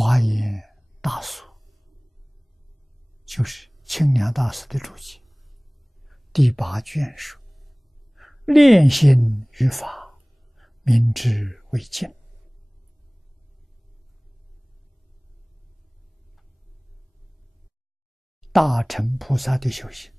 华严大疏，就是清凉大师的注解，第八卷说：“练心于法，明之为见。”大乘菩萨的修行，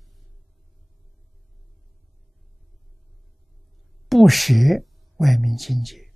不学外面境界。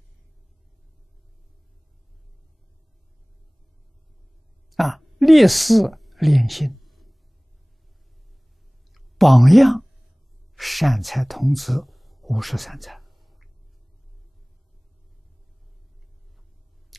啊，烈士练心，榜样善财童子五十三参。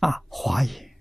啊，华严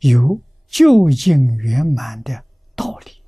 有究竟圆满的道理，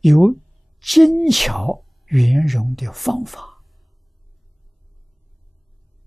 有精巧。圆融的方法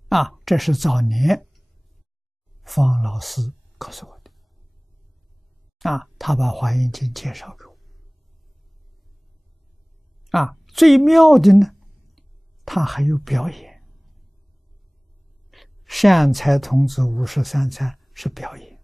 啊，这是早年方老师告诉我的啊，他把《华严经》介绍给我啊。最妙的呢，他还有表演，善财童子五十三参是表演，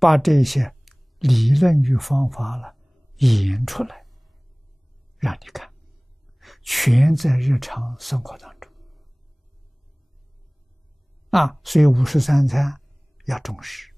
把这些理论与方法了演出来。让你看，全在日常生活当中啊！所以五十三餐要重视。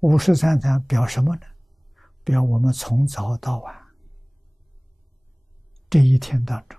五十三餐表什么呢？表我们从早到晚这一天当中，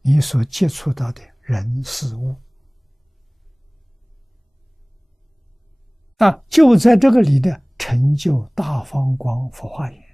你所接触到的人事物啊，就在这个里的成就大方光佛化缘。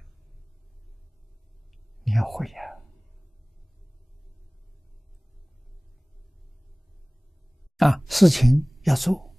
你要会呀！啊，事情要做，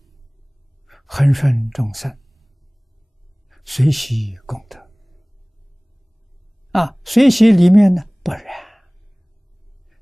恒顺众生，随喜功德。啊，随喜里面呢不然，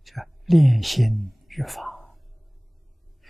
就练心于法，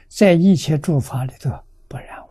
在一切诸法里头不然无。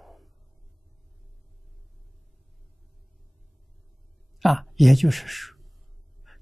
啊，也就是说。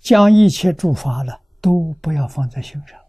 将一切诸法了都不要放在心上，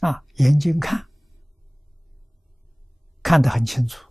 啊，眼睛看，看得很清楚，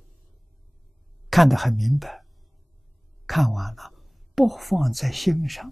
看得很明白，看完了不放在心上，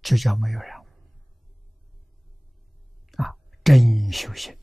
就叫没有人，啊，真修行。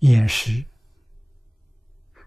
眼识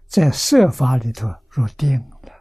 在色法里头入定了，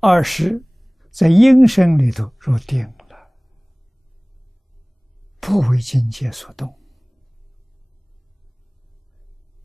二是，在音声里头入定了，不为境界所动。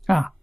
啊，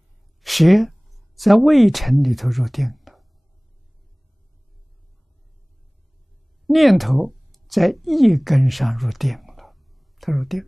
舌在未尘里头入定了，念头在一根上入定了，他入定。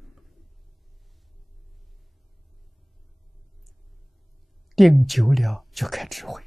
定久了就开智慧，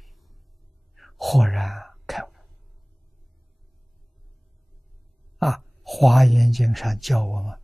豁然开悟。啊，《华严经》上教我们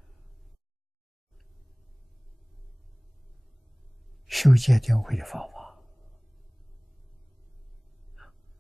修戒定慧的方法，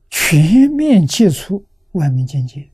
全面接触外面境界，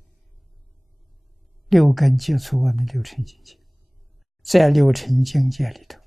六根接触外面六尘境界，在六尘境界里头，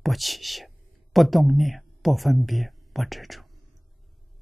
不起心，不动念。不分别，不执着，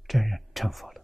这人成佛了。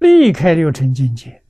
离开六尘境界，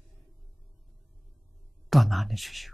到哪里去修？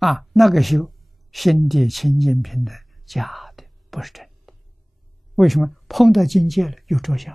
啊，那个修心地清净平等，假的，不是真的。为什么碰到境界了又着相？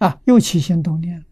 啊，又起心动念了，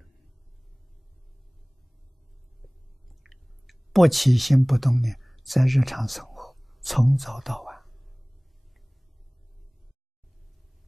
不起心不动念。在日常生活，从早到晚，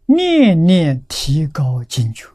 念念提高警觉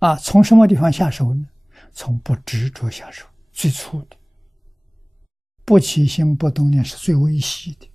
啊！从什么地方下手呢？从不执着下手，最初的不起心不动念是最微细的，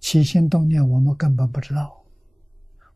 起心动念我们根本不知道，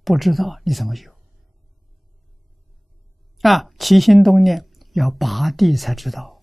不知道你怎么有？啊，起心动念要八地才知道，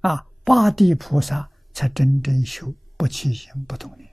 啊，八地菩萨才真正修不起心不动念，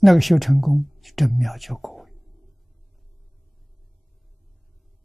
那个修成功真妙就各位。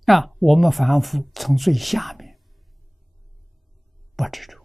啊，我们凡夫从最下面不执着，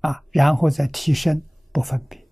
啊，然后再提升不分别，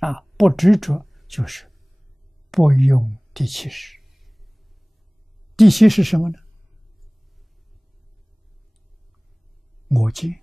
啊，不执着就是不用第七识。第七是什么呢？我见、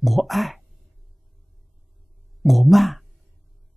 我爱、我慢、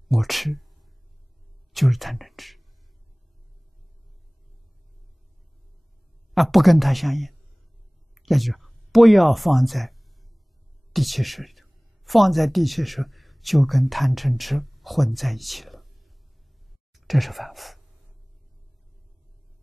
我吃，就是贪嗔痴。啊，不跟他相应，也就是不要放在第七识里头，放在第七识就跟贪嗔痴混在一起了。这是反复。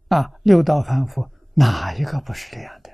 啊，六道凡夫哪一个不是这样的？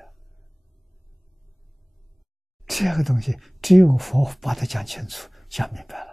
这个东西只有佛把它讲清楚、讲明白了，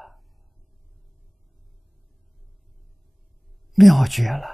妙绝了。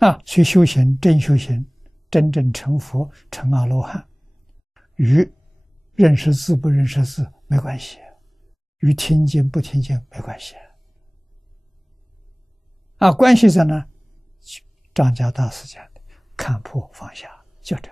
啊，去修行，真修行，真正成佛、成阿罗汉，与认识字不认识字没关系，与听经不听经没关系。啊，关系在哪？张家大师讲的“看破放下”，就这。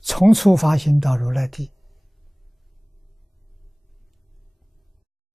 从初发心到如来地，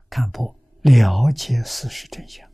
看破了解事实真相。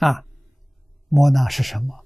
啊，莫那是什么？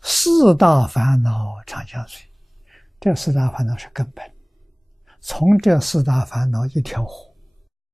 四大烦恼常相随，这四大烦恼是根本。从这四大烦恼一条河，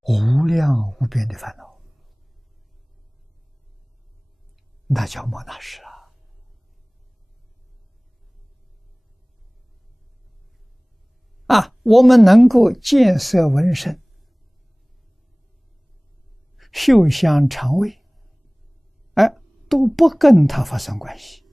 无量无边的烦恼，那叫莫那是啊！啊，我们能够见色闻声、嗅香尝味。都不跟他发生关系，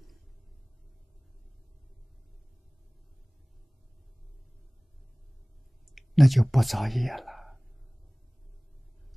那就不造业了，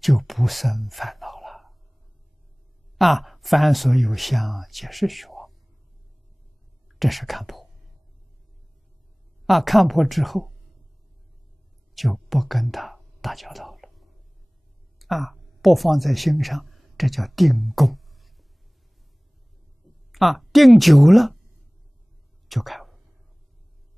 就不生烦恼。啊，凡所有相，皆是虚妄。这是看破。啊，看破之后，就不跟他打交道了。啊，不放在心上，这叫定功。啊，定久了就开悟。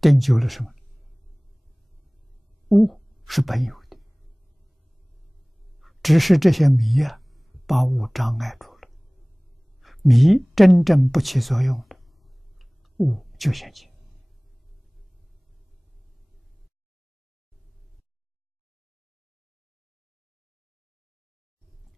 定久了什么？悟是本有的，只是这些迷啊，把悟障碍住了。迷真正不起作用的，悟就现前。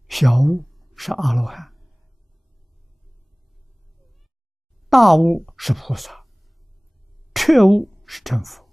小悟是阿罗汉。大悟是菩萨，彻悟是成佛。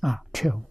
啊，彻悟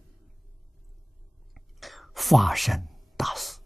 发生大事，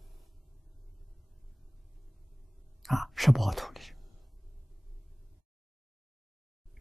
啊，是宝土里，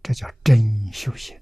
这叫真修行，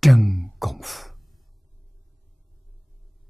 真功夫，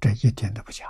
这一点都不假。